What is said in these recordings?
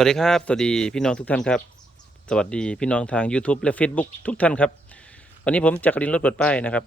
วัสดีครับ สวัสดีพี่น้องทุกท่านครับ สวัสดีพี่น้องทาง YouTube และ Facebook ทุกท่านครับ วันนี้ผมจักรินรถเปิดป้ายนะครับ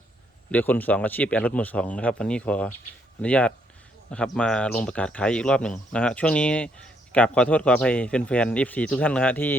เรือคนสองอาชีพแอนรถมือสองนะครับ วันนี้ขออนุญาตนะครับมาลงประกาศขายอีกรอบหนึ่งนะฮะช่วงนี้กราบขอโทษขออภัยแฟนๆ FC ทุกท่านนะฮะที่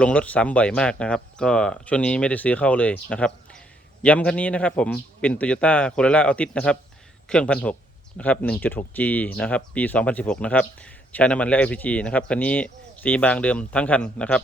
ลงรถซ้ำบ่อยมากนะครับ ก็ช่วงนี้ไม่ได้ซื้อเข้าเลยนะครับ ย้ำคันนี้นะครับผมเป็น Toyota Corolla Altis นะครับ เครื่องพันหกนะครับ 1.6G นะครับ ปี 2016 นะครับ ใช้น้ำมันและ LPG นะครับคันนี้สีบางเดิมทั้งคันนะครับ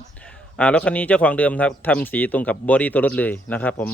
อ่าแล้วคันนี้เจ้าของเดิมครับทำสีตรงกับบอดี้ตัวรถเลยนะครับ ผม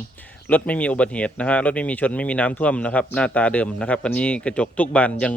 รถไม่มีอุบัติเหตุนะฮะรถไม่มีชนไม่มีน้ำท่วมนะครับ หน้าตาเดิมนะครับคันนี้กระจกทุกบานยัง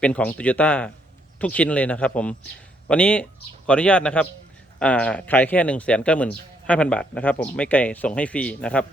เป็นของ Toyota ทุกชิ้นเลยนะครับ ผม วันนี้ขออนุญาตนะครับอ่าขายแค่1นึ่งแสนเก้าหมื่นห้าพันบาทนะครับ ผมไม่ไกลส่งให้ฟรีนะครับ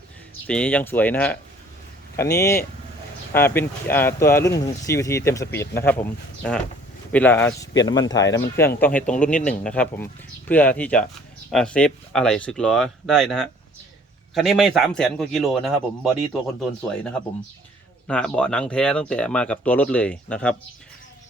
สียังสวยนะฮะคันนี้อ่าเป็นอ่าตัวรุ่น CVT เต็มสปีดนะครับ ผมนะฮะ เวลาเปลี่ยนน้ำมันถ่ายน้ำมันเครื่องต้องให้ตรงรุ่นนิดหนึ่งนะครับ ผมเพื่อที่จะเซฟอะไหล่สึกล้อได้นะฮะคันนี้ไม่สามแสนกว่ากิโลนะครับผมบอดี้ตัวคอนโทรลสวยนะครับ ผมนะฮะเบาะหนังแท้ตั้งแต่มากับตัวรถเลยนะครับ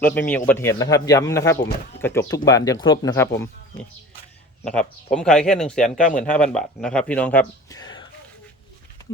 รถไม่มีอุบัติเหตุนะครับ ย้ำนะครับ ผมกระจกทุกบานยังครบนะครับ ผมนี่นะครับ ผมขายแค่หนึ่งแสนเก้าหมื่นห้าพันบาทนะครับ พี่น้องครับ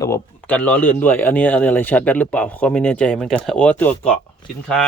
ระบบกันล้อเลื่อนด้วย อันนี้อันนี้อะไรชาร์จแบตหรือเปล่าก็ไม่แน่ใจเหมือนกันโอ้ตัวเกาะสินค้า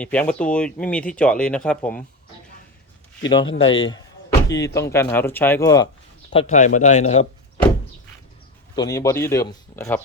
นี่เพียงประตูไม่มีที่จอดเลยนะครับ ผมพี่น้องท่านใดที่ต้องการหารถใช้ก็ทักทายมาได้นะครับ ตัวนี้บอดี้เดิมนะครับ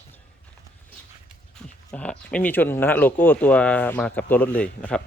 นะฮะไม่มีชนนะฮะโลโก้ตัวมากับตัวรถเลยนะครับ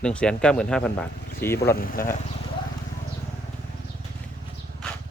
หนึ่งแสนเก้าหมื่นห้าพันบาท สีบรอนนะฮะ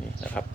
นี่นะครับ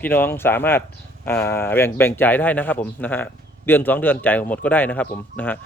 พี่น้องสามารถอ่าแบ่งแบ่งจ่ายได้นะครับผมนะฮะเดือนสองเดือนจ่ายหมดก็ได้นะครับผมนะฮะ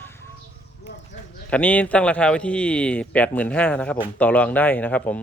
คันนี้ตั้งราคาไว้ที่แปดหมื่นห้านะครับผมต่อรองได้นะครับผม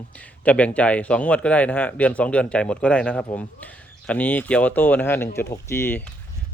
จะแบ่งจ่ายสองงวดก็ได้นะฮะเดือนสองเดือนจ่ายหมดก็ได้นะครับผมคันนี้เกียร์ออโต้นะฮะหนึ่งจุดหก G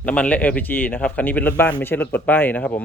น้ำมันและ LPG นะครับคันนี้เป็นรถบ้านไม่ใช่รถปลดป้ายนะครับผม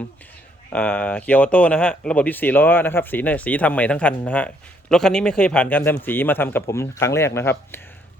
เกียร์ออโต้นะฮะระบบดิสสีล้อนะครับสีเนี่ยสีทำใหม่ทั้งคันนะฮะรถคันนี้ไม่เคยผ่านการทำสีมาทำกับผมครั้งแรกนะครับ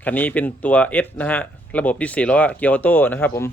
คันนี้เป็นตัว S นะฮะระบบดิสสีล้อเกียร์ออโต้นะครับผม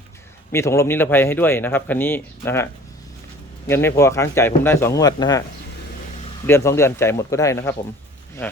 มีถุงลมนิรภัยให้ด้วยนะครับคันนี้นะฮะ เงินไม่พอค้างจ่ายผมได้สองงวดนะฮะเดือนสองเดือนจ่ายหมดก็ได้นะครับ ผมอะ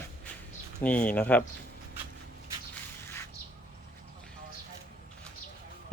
นี่นะครับ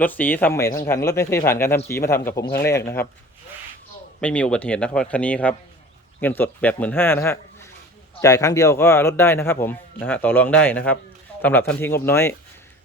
รถสีทำใหม่ทั้งคันรถไม่เคยผ่านการทำสีมาทำกับผมครั้งแรกนะครับ ไม่มีอุบัติเหตุนะครับคันนี้ครับ เงินสดแปดหมื่นห้านะฮะจ่ายครั้งเดียวก็ลดได้นะครับผมนะฮะต่อรองได้นะครับสำหรับท่านที่งบน้อย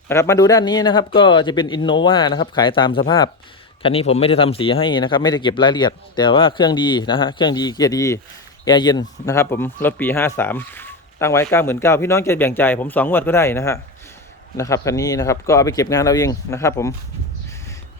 นะครับมาดูด้านนี้นะครับ ก็จะเป็นอินโนวานะครับ ขายตามสภาพ คันนี้ผมไม่ได้ทำสีให้นะครับ ไม่ได้เก็บรายละเอียด แต่ว่าเครื่องดีนะฮะเครื่องดีเกียร์ดีแอร์เย็นนะครับ ผมรถปี 53 ตั้งไว้ 99,000พี่น้องจะแบ่งใจผม2งวดก็ได้นะฮะนะครับคันนี้นะครับก็เอาไปเก็บงานเอาเองนะครับ ผม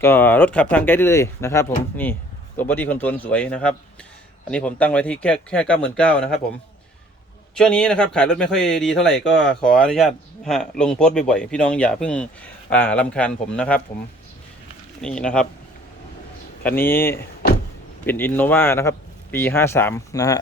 ก็รถขับทางไกลได้เลยนะครับ ผมนี่ตัวบอดี้คอนโทรลสวยนะครับ อันนี้ผมตั้งไว้ที่แค่แค่99,000นะครับ ผมช่วงนี้นะครับขายรถไม่ค่อยดีเท่าไหร่ก็ขออนุญาตฮะลงโพสต์บ่อยๆพี่น้องอย่าเพิ่งอ่าลำคาญผมนะครับ ผมนี่นะครับ คันนี้เป็นอินโนวานะครับ ปีห้าสามนะฮะ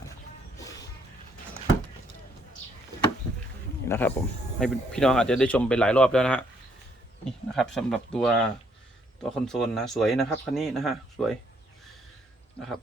นะครับผมให้พี่น้องอาจจะได้ชมไปหลายรอบแล้วนะฮะนี่นะครับสำหรับตัวตัวคอนโซลนะสวยนะครับคันนี้นะฮะสวยนะครับ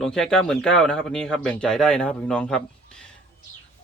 ลงแค่เก้าหมื่นเก้านะครับวันนี้ครับแบ่งจ่ายได้นะครับพี่น้องครับ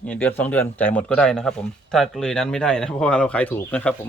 นี่เดือนสองเดือนจ่ายหมดก็ได้นะครับ ผมถ้าเลยนั้นไม่ได้นะเพราะว่าเราขายถูกนะครับ ผม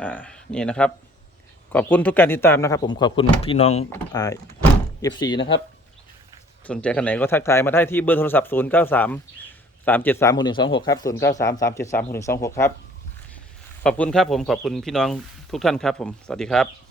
อ่านี่นะครับ ขอบคุณทุกการติดตามนะครับ ผมขอบคุณพี่น้องอ่าเอฟซีนะครับ สนใจคันไหนก็ทักทายมาได้ที่เบอร์โทรศัพท์ 0 9 3 3 7 3 6 1 2 6 ครับ 0 9 3 3 7 3 6 1 2 6 ครับ ขอบคุณครับผมขอบคุณพี่น้องทุกท่านครับผมสวัสดีครับ